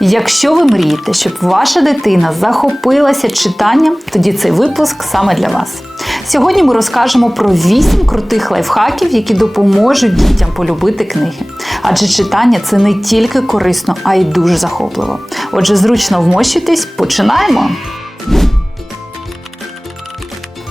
Якщо ви мрієте, щоб ваша дитина захопилася читанням, тоді цей випуск саме для вас. Сьогодні ми розкажемо про 8 крутих лайфхаків, які допоможуть дітям полюбити книги. Адже читання це не тільки корисно, а й дуже захопливо. Отже, зручно вмощуйтесь, починаємо.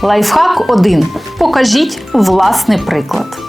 Лайфхак 1. Покажіть власний приклад.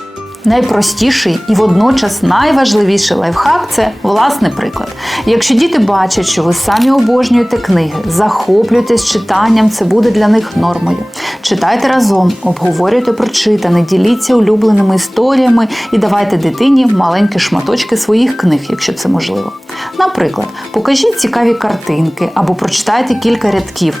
Найпростіший і водночас найважливіший лайфхак це власний приклад. Якщо діти бачать, що ви самі обожнюєте книги, захоплюєтесь читанням, це буде для них нормою. Читайте разом, обговорюйте прочитане, діліться улюбленими історіями і давайте дитині маленькі шматочки своїх книг, якщо це можливо. Наприклад, покажіть цікаві картинки або прочитайте кілька рядків.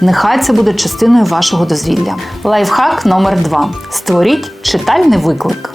Нехай це буде частиною вашого дозвілля. Лайфхак номер 2 Створіть читальний виклик.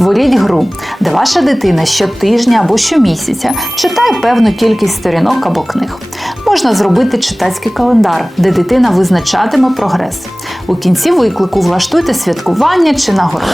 Створіть гру, де ваша дитина щотижня або щомісяця читає певну кількість сторінок або книг. Можна зробити читацький календар, де дитина визначатиме прогрес. У кінці виклику влаштуйте святкування чи нагороди.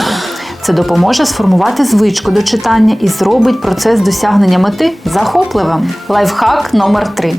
Це допоможе сформувати звичку до читання і зробить процес досягнення мети захопливим. Лайфхак номер 3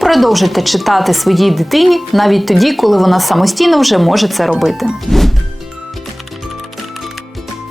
Продовжуйте читати своїй дитині навіть тоді, коли вона самостійно вже може це робити.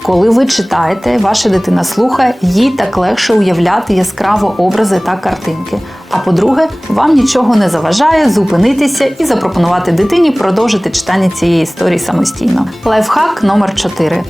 Коли ви читаєте, ваша дитина слухає, їй так легше уявляти яскраво образи та картинки. А по-друге, вам нічого не заважає зупинитися і запропонувати дитині продовжити читання цієї історії самостійно. Лайфхак номер 4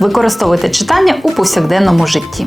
Використовуйте читання у повсякденному житті.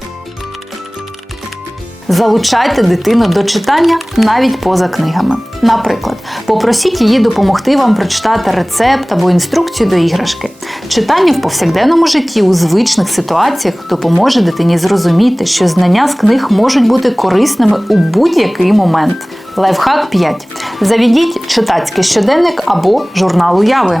Залучайте дитину до читання навіть поза книгами. Наприклад, попросіть її допомогти вам прочитати рецепт або інструкцію до іграшки. Читання в повсякденному житті у звичних ситуаціях допоможе дитині зрозуміти, що знання з книг можуть бути корисними у будь-який момент. Лайфхак 5. Завідіть читацький щоденник або журнал уяви.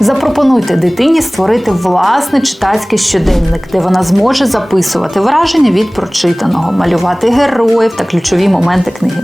Запропонуйте дитині створити власний читацький щоденник, де вона зможе записувати враження від прочитаного, малювати героїв та ключові моменти книги.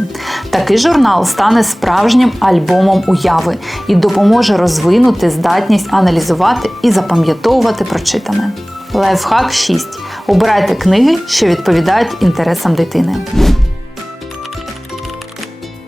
Такий журнал стане справжнім альбомом уяви і допоможе розвинути здатність аналізувати і запам'ятовувати прочитане. Лайфхак 6. Обирайте книги, що відповідають інтересам дитини.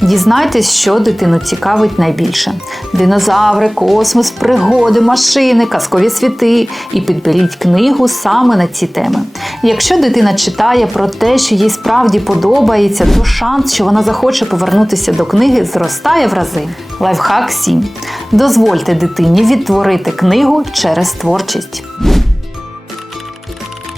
Дізнайтесь, що дитину цікавить найбільше: динозаври, космос, пригоди, машини, казкові світи. І підберіть книгу саме на ці теми. Якщо дитина читає про те, що їй справді подобається, то шанс, що вона захоче повернутися до книги, зростає в рази. Лайфхак 7. Дозвольте дитині відтворити книгу через творчість.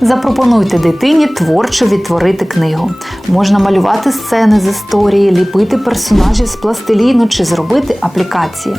Запропонуйте дитині творчо відтворити книгу. Можна малювати сцени з історії, ліпити персонажів з пластиліну чи зробити аплікації.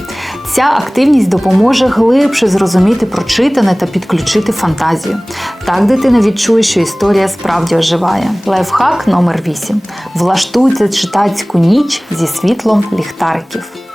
Ця активність допоможе глибше зрозуміти прочитане та підключити фантазію. Так дитина відчує, що історія справді оживає. Лайфхак номер 8. Влаштуйте читацьку ніч зі світлом ліхтариків.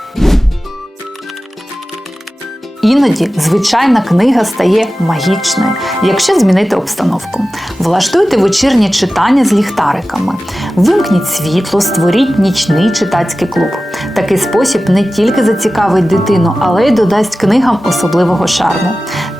Іноді звичайна книга стає магічною, якщо змінити обстановку. Влаштуйте вечірнє читання з ліхтариками, вимкніть світло, створіть нічний читацький клуб. Такий спосіб не тільки зацікавить дитину, але й додасть книгам особливого шарму.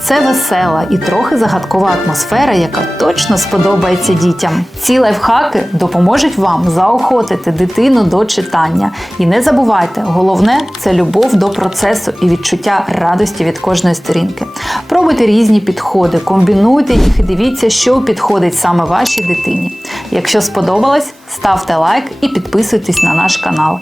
Це весела і трохи загадкова атмосфера, яка точно сподобається дітям. Ці лайфхаки допоможуть вам заохотити дитину до читання. І не забувайте, головне це любов до процесу і відчуття радості від кожної сторінки. Пробуйте різні підходи, комбінуйте їх і дивіться, що підходить саме вашій дитині. Якщо сподобалось, ставте лайк і підписуйтесь на наш канал.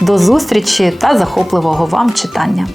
До зустрічі та захопливого вам читання!